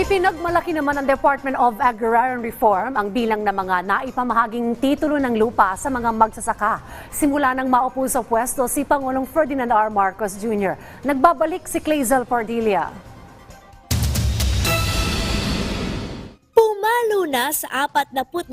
Ipinagmalaki naman ng Department of Agrarian Reform ang bilang ng mga naipamahaging titulo ng lupa sa mga magsasaka. Simula nang maupo sa pwesto si Pangulong Ferdinand R. Marcos Jr. Nagbabalik si Clazel Pardilla. Pumalo na sa 42,000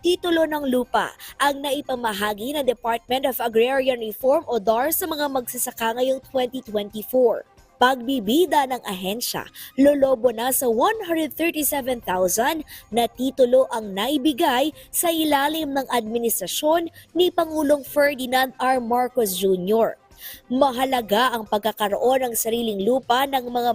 titulo ng lupa ang naipamahagi ng Department of Agrarian Reform o DAR sa mga magsasaka ngayong 2024. Pagbibida ng ahensya, lolobo na sa 137,000 na titulo ang naibigay sa ilalim ng administrasyon ni Pangulong Ferdinand R. Marcos Jr. Mahalaga ang pagkakaroon ng sariling lupa ng mga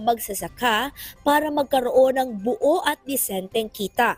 magsasaka para magkaroon ng buo at disenteng kita.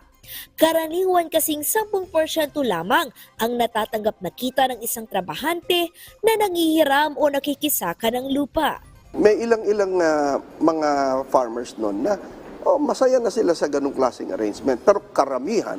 Karaniwan kasing 10% lamang ang natatanggap na kita ng isang trabahante na nangihiram o nakikisaka ng lupa. May ilang-ilang ah, mga farmers noon na oh, masaya na sila sa ganung klaseng arrangement. Pero karamihan,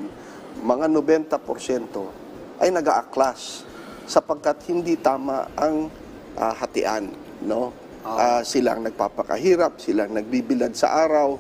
mga 90% ay nag-a-class sapagkat hindi tama ang ah, hatian. No? Ah, sila ang nagpapakahirap, sila ang nagbibilad sa araw,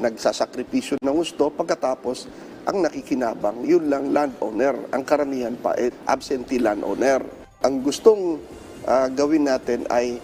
nagsasakripisyo ng gusto, pagkatapos ang nakikinabang, yun lang landowner. Ang karamihan pa ay absentee landowner. Ang gustong ah, gawin natin ay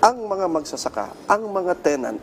ang mga magsasaka, ang mga tenant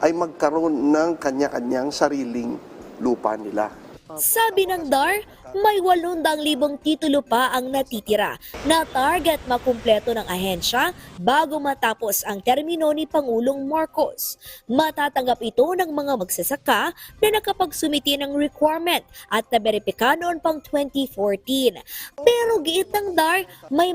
ay magkaroon ng kanya-kanyang sariling lupa nila. Sabi ng DAR, may 800,000 titulo pa ang natitira na target makumpleto ng ahensya bago matapos ang termino ni Pangulong Marcos. Matatanggap ito ng mga magsasaka na nakapagsumiti ng requirement at naberipika noon pang 2014. Pero giit ng DAR, may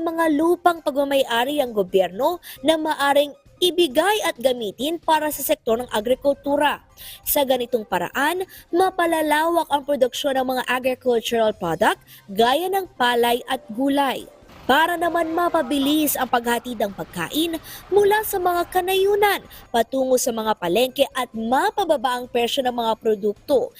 mga lupang pagmamayari ang gobyerno na maaring ibigay at gamitin para sa sektor ng agrikultura. Sa ganitong paraan, mapalalawak ang produksyon ng mga agricultural product gaya ng palay at gulay. Para naman mapabilis ang paghatid ng pagkain mula sa mga kanayunan patungo sa mga palengke at mapababa ang presyo ng mga produkto,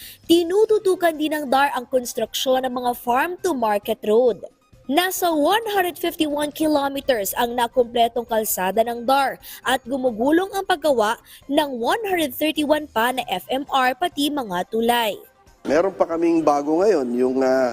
tinututukan din ng DAR ang konstruksyon ng mga farm-to-market road. Nasa 151 kilometers ang nakumpletong kalsada ng DAR at gumugulong ang paggawa ng 131 pa na FMR pati mga tulay. Meron pa kaming bago ngayon, yung uh,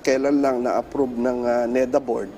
kailan lang na-approve ng ah, NEDA board,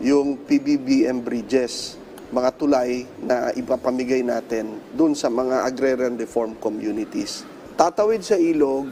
yung PBBM bridges, mga tulay na ipapamigay natin dun sa mga agrarian reform communities. Tatawid sa ilog,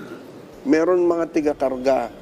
meron mga tiga-karga,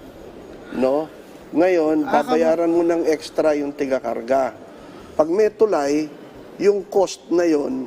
no? Ngayon, babayaran mo ng extra yung tiga-karga. Pag may tulay, yung cost na yon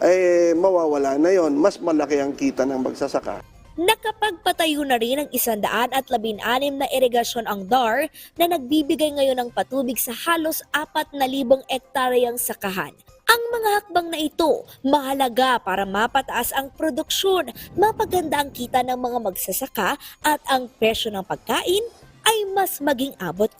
eh mawawala na yon. Mas malaki ang kita ng magsasaka. Nakapagpatayo na rin ng isandaan at labing-anim na irigasyon ang DAR na nagbibigay ngayon ng patubig sa halos apat na libong ektaryang sakahan. Ang mga hakbang na ito mahalaga para mapataas ang produksyon, mapaganda ang kita ng mga magsasaka at ang presyo ng pagkain ay mas maging abot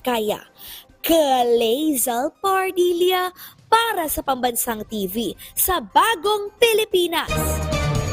kaya. Kalezal Pardilia para sa Pambansang TV sa Bagong Pilipinas.